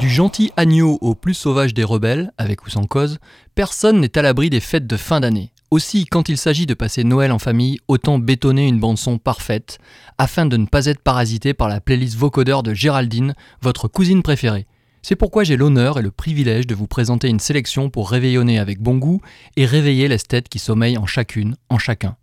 Du gentil agneau au plus sauvage des rebelles, avec ou sans cause, personne n'est à l'abri des fêtes de fin d'année. Aussi, quand il s'agit de passer Noël en famille, autant bétonner une bande-son parfaite, afin de ne pas être parasité par la playlist vocodeur de Géraldine, votre cousine préférée. C'est pourquoi j'ai l'honneur et le privilège de vous présenter une sélection pour réveillonner avec bon goût et réveiller l'esthète qui sommeille en chacune, en chacun.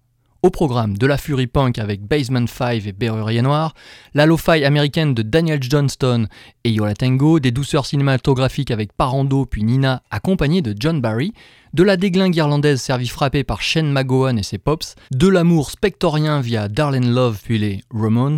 Au programme de la Fury Punk avec Basement 5 et Berrurier Noir, la lo-fi américaine de Daniel Johnston et Yola Tango, des douceurs cinématographiques avec Parando puis Nina accompagnée de John Barry, de la déglingue irlandaise servie frappée par Shane McGowan et ses pops, de l'amour spectorien via Darlene Love puis les Ramones,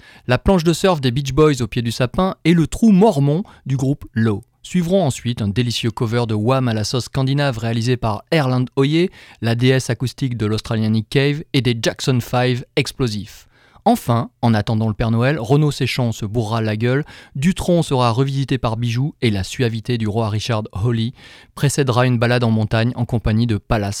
la planche de surf des Beach Boys au pied du sapin et le trou mormon du groupe Low. Suivront ensuite un délicieux cover de Wham à la sauce scandinave réalisé par Erland Oye, la déesse acoustique de l'Australian Nick Cave, et des Jackson 5 explosifs. Enfin, en attendant le Père Noël, Renaud Séchant se bourra la gueule, Dutron sera revisité par Bijou et la suavité du roi Richard Holly précédera une balade en montagne en compagnie de Palace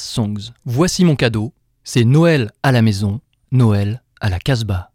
Songs. Voici mon cadeau, c'est Noël à la maison, Noël à la Casbah.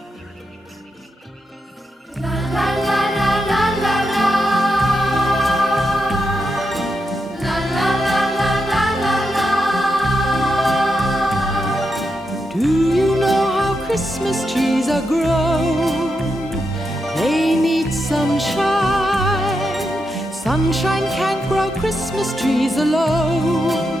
Christmas trees alone.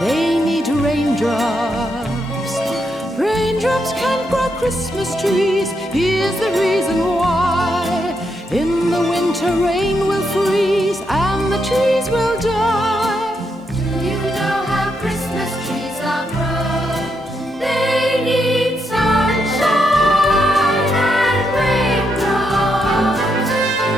They need raindrops. Raindrops can't grow Christmas trees. Here's the reason why. In the winter, rain will freeze and the trees will die.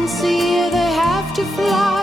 once a year they have to fly.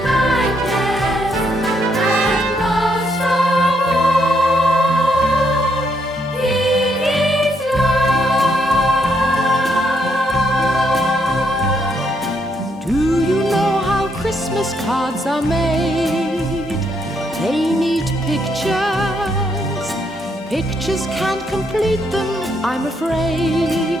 afraid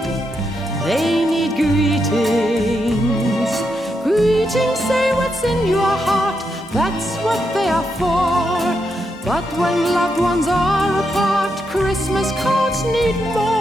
they need greetings. Greetings say what's in your heart, that's what they are for. But when loved ones are apart, Christmas cards need more.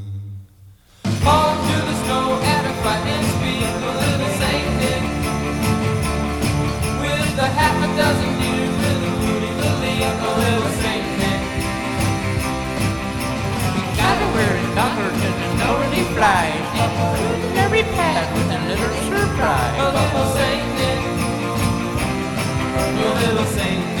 sing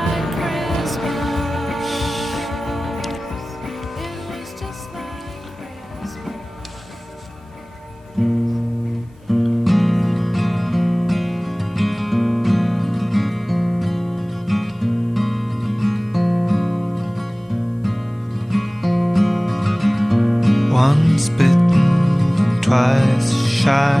twice shy.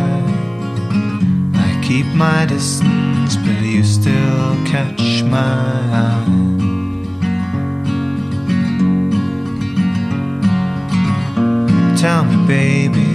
I keep my distance, but you still catch my eye. Tell me, baby,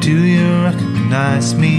do you recognize me?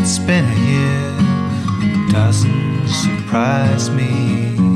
It's been a year, doesn't surprise me.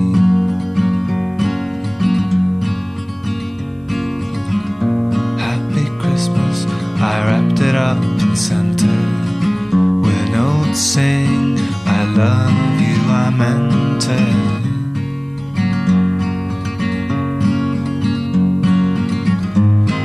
It up and sent it with a note saying, I love you, I meant it.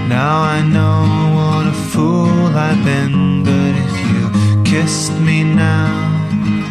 Now I know what a fool I've been, but if you kissed me now,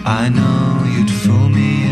I know you'd fool me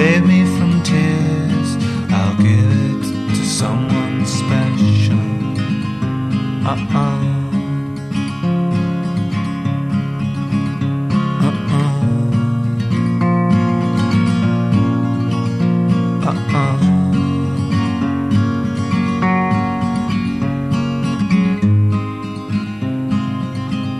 save me from tears, I'll give it to someone special. Uh uh. Uh-uh.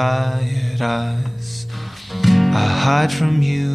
Tired eyes. I hide from you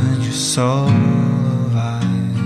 and your soul of eyes.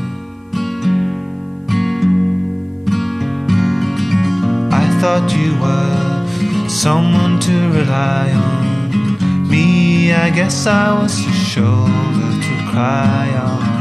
I thought you were someone to rely on. Me, I guess I was a shoulder to cry on.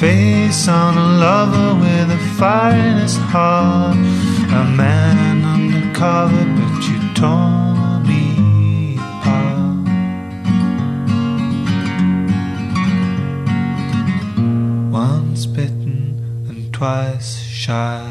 Face on a lover with a fire in his heart. A man undercover, but you tore me apart. Once bitten and twice shy.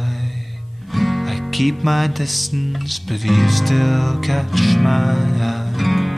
I keep my distance, but you still catch my eye.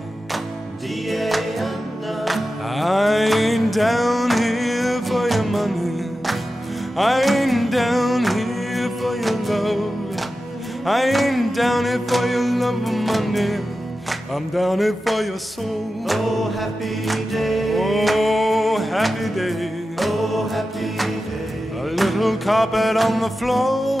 Happy day. Oh, happy day. Oh, happy day. A little carpet on the floor.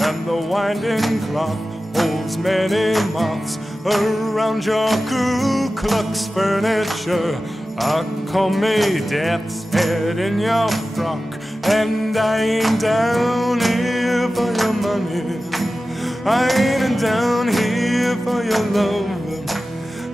And the winding clock holds many moths around your Ku Klux furniture. I call me death's head in your frock. And I ain't down here for your money. I ain't down here for your love.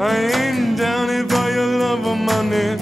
I ain't down here for your love or money.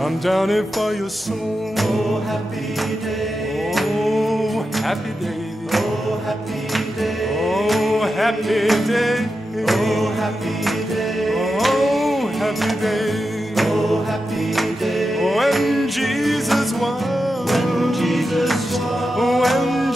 I'm down here for your soul. Oh, happy day. Oh, happy day. Oh, happy day. Oh, happy day. Oh, happy day. Oh, happy day. Oh, happy day. Oh, when Jesus was. When Jesus was. Oh, when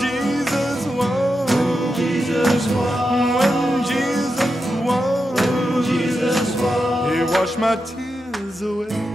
was. He washed my tears away.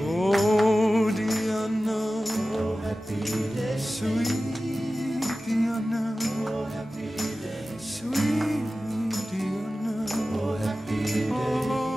Oh, sweet Diana, sweet Diana, oh,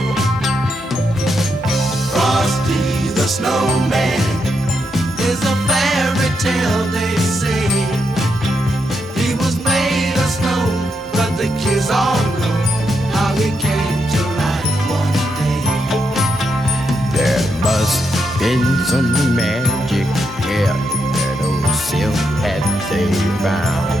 some magic here that old silk hat they found.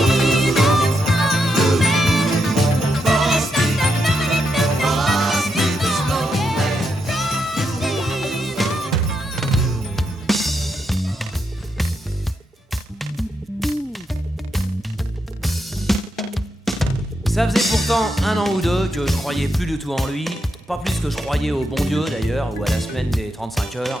Que je croyais plus du tout en lui, pas plus que je croyais au bon Dieu d'ailleurs, ou à la semaine des 35 heures.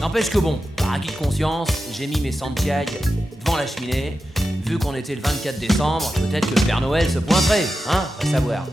N'empêche que bon, par acquis de conscience, j'ai mis mes Santiago devant la cheminée. Vu qu'on était le 24 décembre, peut-être que le Père Noël se pointerait, hein, va savoir.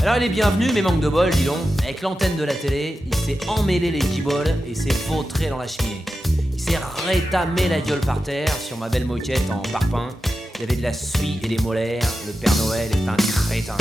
Alors il est bienvenu, mais manque de bol, dis donc. Avec l'antenne de la télé, il s'est emmêlé les guiboles et s'est vautré dans la cheminée. Il s'est rétamé la gueule par terre sur ma belle moquette en parpaing. Il avait de la suie et des molaires. Le Père Noël est un crétin.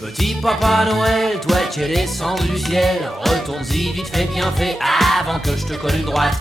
Petit Papa Noël, toi qui es descendu du ciel, retourne-y vite fait bien fait avant que je te colle une droite,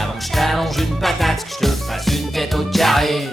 avant que je t'allonge une patate, que je te fasse une tête au carré.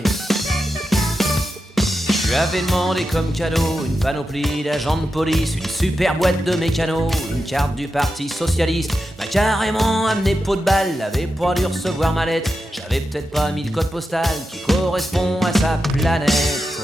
Je lui avais demandé comme cadeau une panoplie d'agents de police, une super boîte de mécano, une carte du parti socialiste. M'a carrément amené pot de balle, avait pas dû recevoir ma lettre. J'avais peut-être pas mis le code postal qui correspond à sa planète.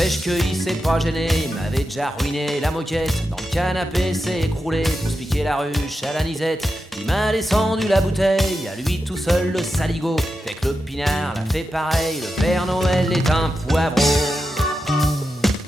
N'empêche qu'il s'est pas gêné, il m'avait déjà ruiné la moquette. Dans le canapé s'est écroulé pour se piquer la ruche à la nisette. Il m'a descendu la bouteille, à lui tout seul le saligo. Fait que le pinard l'a fait pareil, le Père Noël est un poivreau.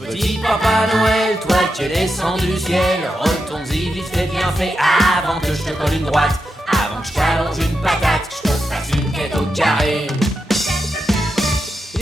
Petit Papa Noël, toi qui es descendu du ciel, retourne-y vite fait bien fait avant que je te colle une droite, avant que je t'allonge une patate, que je te fasse une tête au carré.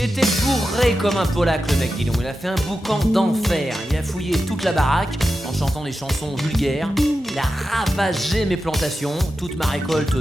Il était bourré comme un polac le mec, dis. Il a fait un boucan d'enfer. Il a fouillé toute la baraque en chantant des chansons vulgaires. Il a ravagé mes plantations, toute ma récolte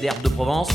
d'herbes de Provence.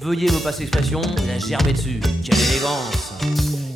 Veuillez me passer l'expression, il a gerbé dessus. Quelle élégance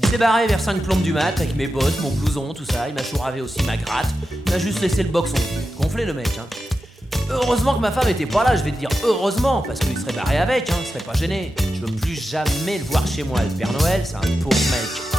Il s'est barré vers 5 plombes du mat avec mes bottes, mon blouson, tout ça. Il m'a chouravé aussi ma gratte. Il m'a juste laissé le boxon. Gonflé le mec, hein. Heureusement que ma femme était pas là, je vais te dire heureusement, parce qu'il serait barré avec, hein, il serait pas gêné. Je veux plus jamais le voir chez moi. Le Père Noël, c'est un pauvre mec.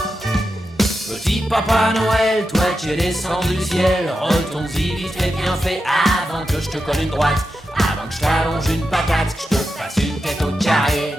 Petit papa Noël, toi qui es descendu du ciel, retourne-y vite fait bien fait avant que je te colle une droite, avant que je t'allonge une patate, que je te fasse une tête au carré.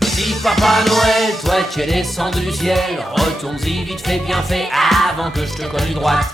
Petit papa Noël, toi qui es descendu du ciel, retourne-y vite fait bien fait avant que je te colle une droite,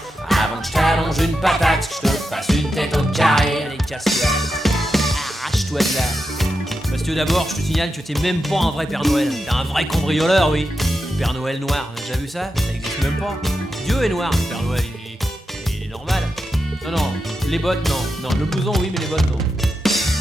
avant que je t'allonge une patate, que je te fasse une tête au carré. Allez, casse-toi. Arrache-toi de là. Parce que d'abord, je te signale que t'es même pas un vrai Père Noël. T'es un vrai cambrioleur, oui. Père Noël noir, t'as déjà vu ça? Ça existe même pas. Dieu est noir, Père Noël, il, il- il est normal. Non, non, les bottes, non. Non, le blouson, oui, mais les bottes, non.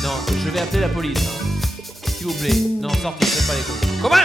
Non, je vais appeler la police. hein. S'il vous plaît. Non, sortez, faites pas les cons. Comment?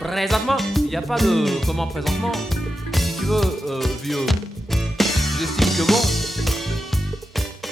Présentement? Il n'y a pas de... Comment présentement Si tu veux, euh, vieux, j'estime que bon...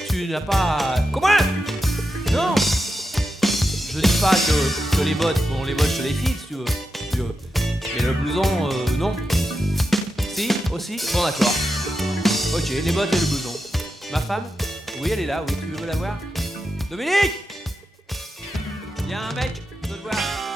Tu n'as pas... Comment Non je dis pas que, que les bottes, bon les bottes je les file si tu veux, tu veux. Mais le blouson, euh, non. Si, aussi Bon d'accord. Ok, les bottes et le blouson. Ma femme Oui, elle est là, oui, tu veux la voir? Dominique Il y a un mec, qui veut te voir?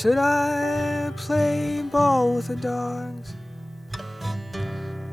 Should I play ball with the dogs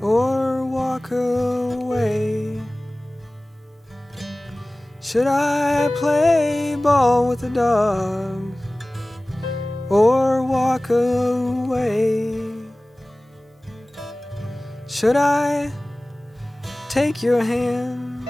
or walk away? Should I play ball with the dogs or walk away? Should I take your hand,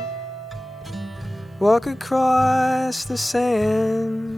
walk across the sand?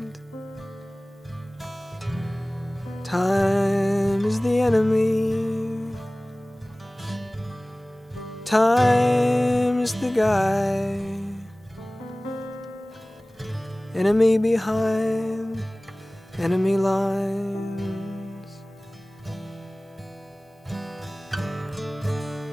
Time is the enemy. Time is the guy. Enemy behind enemy lines.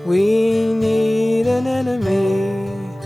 We need an enemy.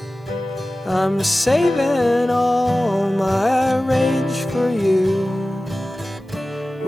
I'm saving all my rage for you.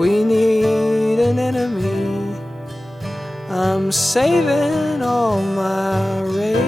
We need an enemy. I'm saving all my rage.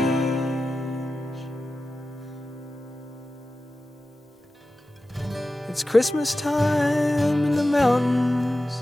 It's Christmas time in the mountains.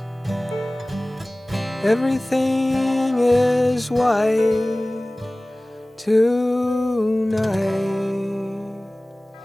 Everything is white tonight.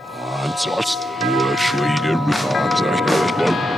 I Ansatz, nur Schwede, Ricardo,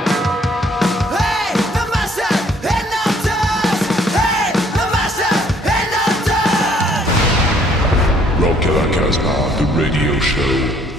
Radio Show.